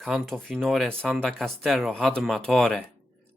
canto finore sanda castello hadmatore,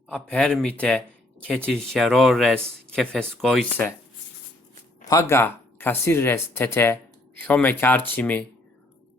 apermite cetiscerores kefesgoise, paga casirres tete şome carcimi,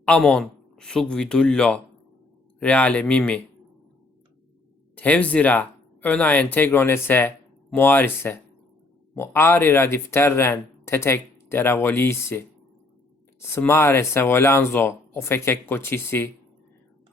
amon sugvidullo reale mimi, tevzira öna entegronese muarise, muarira difterren tetek deravolisi, smare se ofekek koçisi,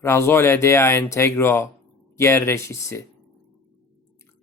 razole dea integro gerreşisi.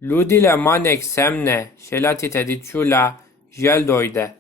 Ludile manek semne şelatite dicula jeldoide.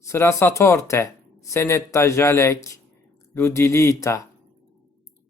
Sırasatorte senetta jalek ludilita.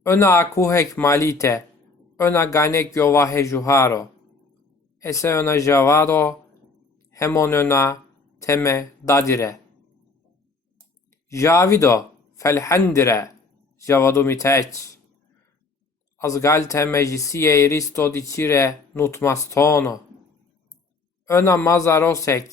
Öna akuhek malite, öna ganek yovahe juharo. Ese öna javado, hemon öna teme dadire. Javido felhendire javadu miteç. Azgalte meclisiye iristo dicire nutmastono. Öna mazarosek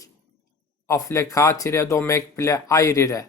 aflecatire domekple ayrire.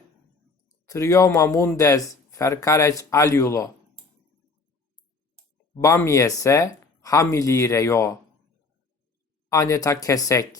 Trioma mundes ferkareç aliulo. Bamyese hamilire yo. Aneta kesek.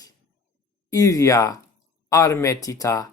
Irya armetita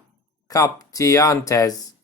captiantes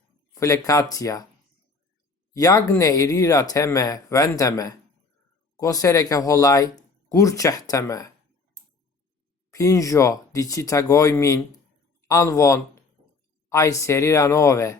flecatia. Yagne irira teme venteme. Gosereke holay gurçehteme. Pinjo dicita goimin anvon ai serira nove.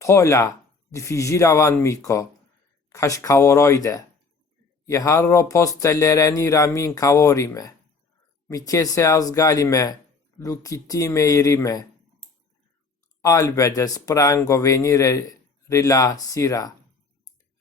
Tola diffigila van miko. Kashkavoroide. Jeharro postellerenira min kavorime. Mikese azgalime. Lucitime irime. Albede sprango venire rila sira.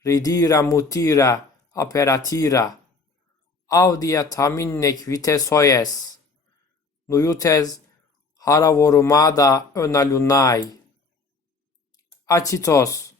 Ridira mutira aperatira. Audia taminnek vitesoyes. Nuyutez haravorumada önalunay. Achitos.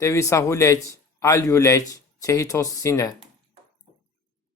Devisahuleç alyuleç çehitos sine.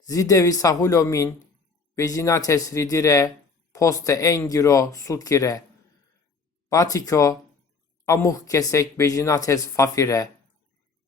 Zidevisahulomin vejinates ridire poste engiro sukire. Batiko amuh kesek bejinates fafire.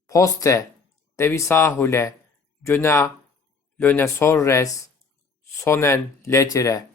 Poste devisahule göna lönesorres sonen letire.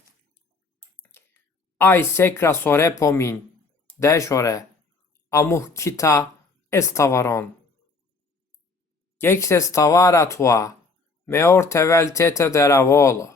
Ay sekra sorepomin deşore amuh kita estavaron. Gexes tavara tua meor tevel tete deravolo.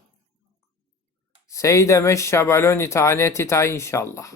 Seyde meşşabaloni tanetita inşallah.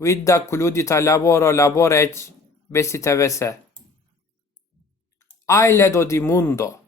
Vidda culudita laboro laborec besite vese. Ailedo di mundo,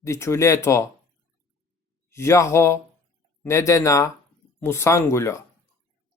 di ciuleto, jaho nedena musangulo.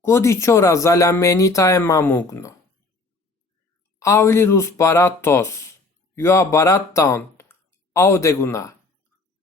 Godiciora zalamenita e. Avlidus baratos, yua barattan, audeguna.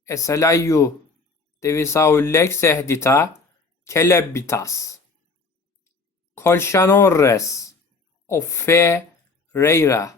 Eselayu, devisaulex ehdita, kelebbitas. Colchanorres, offe reira.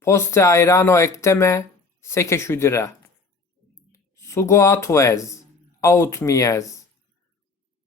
Poste airano ekteme, seke şudira. Sugo atuez, autmiez.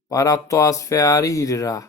Baratto asfearira.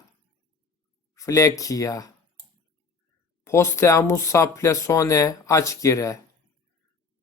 Flekia. Poste amus saplesone aç gire.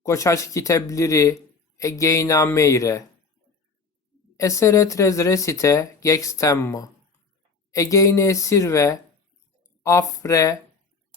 Koçaç kitebliri egeina meire. Eseret resite gextemmo. Egeine sirve afre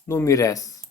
numires.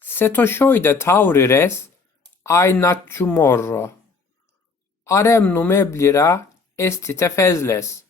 Setoşoide taurires ainatçumorro. Arem numeblira estite fezles.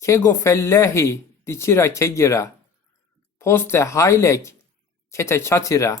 Kego fellehi dicira kegira. Poste haylek kete çatira.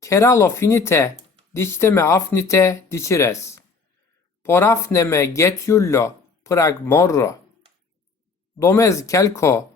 Keralo finite diçteme afnite dicires. Porafneme getyullo prag morro. Domez kelko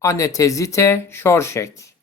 anetezite şorşek.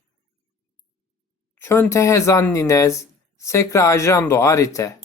Çönte hezanninez sekra ajando arite.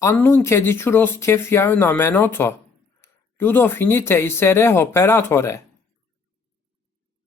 Annunque dichuros kefia una menoto. Ludo finite isereho operatore.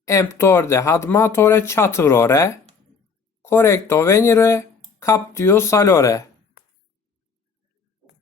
Emptorde hadmatore chaturore. Correcto venire captio salore.